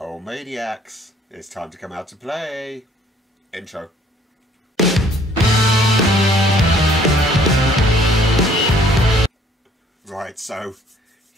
Oh, Maniacs, it's time to come out to play. Intro. Right, so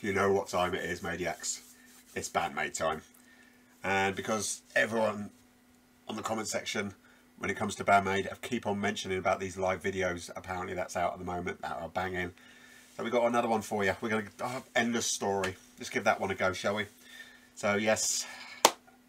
you know what time it is, Maniacs. It's BAND-MAID time. And because everyone on the comment section, when it comes to BAND-MAID, keep on mentioning about these live videos, apparently that's out at the moment, that are banging. So we've got another one for you. We're going to oh, uh, endless story. Let's give that one a go, shall we? So yes,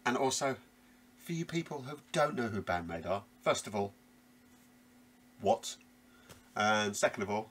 and also for you people who don't know who BAND-MAID are, first of all, what? And second of all,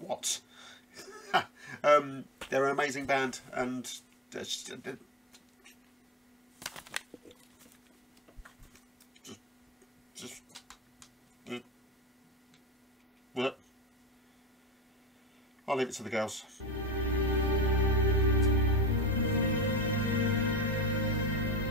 what? um, they're an amazing band and just, just, just, I'll leave it to the girls.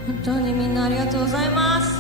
本当にみんなありがとうございます。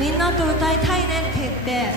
みんなと歌いたいねって言って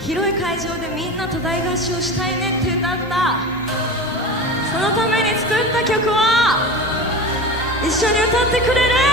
広い会場でみんなと大合唱したいねって歌ったそのために作った曲は一緒に歌ってくれる？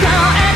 Go.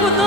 こと。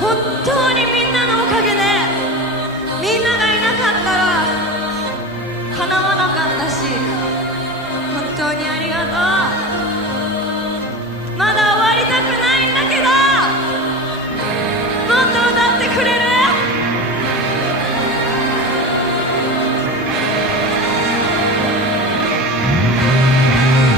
本当にみんなのおかげでみんながいなかったらかなわなかったし本当にありがとう。まだ終わりたくないんだけどもっと歌ってくれる？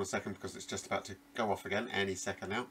A second because it's just about to go off again any second now.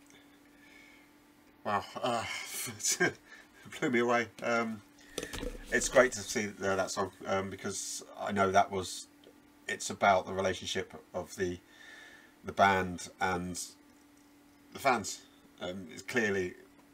Wow. Uh, blew me away. Um, it's great to see uh, that song um, because I know that was it's about the relationship of the the band and the fans. Um, it's clearly,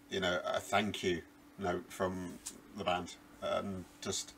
you know, a thank you note from the band and just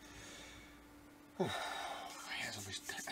on, my,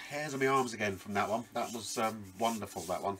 hairs on my arms again from that one. That was um, wonderful. That one.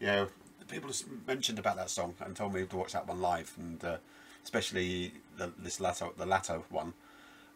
Yeah, people mentioned about that song and told me to watch that one live, and uh, especially the, this latter, the latter one,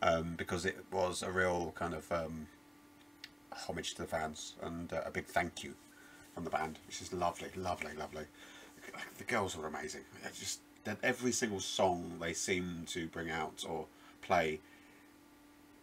um, because it was a real kind of um, homage to the fans and uh, a big thank you from the band, which is lovely, lovely, lovely. The girls were amazing. Just that every single song they seem to bring out or play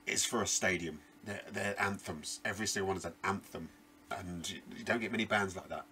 is for a stadium. They're, they're anthems. Every single one is an anthem, and you, you don't get many bands like that.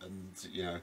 And you know,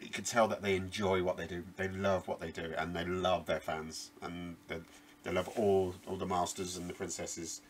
you can tell that they enjoy what they do. They love what they do, and they love their fans, and they, they love all all the masters and the princesses,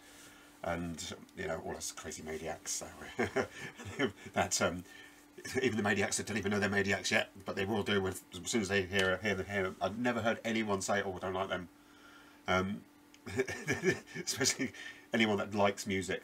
and you know all us crazy maniacs. So that um, even the maniacs that don't even know they're maniacs yet, but they will do when, as soon as they hear hear the hear. I've never heard anyone say, "Oh, I don't like them." Um, especially anyone that likes music,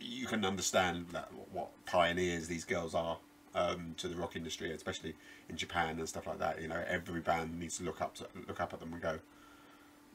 you can understand that what pioneers these girls are um, to the rock industry, especially in Japan and stuff like that. You know, every band needs to look up to look up at them and go,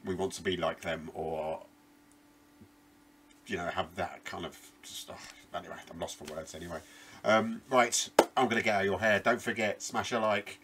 "We want to be like them," or you know, have that kind of. Just, oh, anyway, I'm lost for words. Anyway, um, right, I'm gonna get out of your hair. Don't forget, smash a like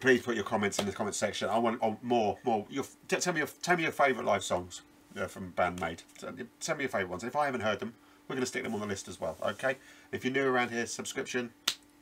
please put your comments in the comment section. I want oh, more, more. Your, tell me your, tell me your favourite live songs uh, from BAND-MAID. Tell me your favourite ones. If I haven't heard them, we're going to stick them on the list as well. Okay. If you're new around here, subscription,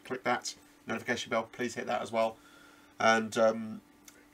click that notification bell. Please hit that as well. And um,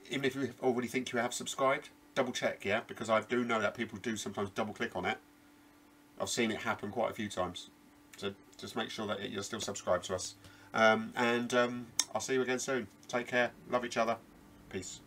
even if you already think you have subscribed, double check, yeah, because I do know that people do sometimes double click on it. I've seen it happen quite a few times. So just make sure that you're still subscribed to us. Um, and um, I'll see you again soon. Take care. Love each other. Peace.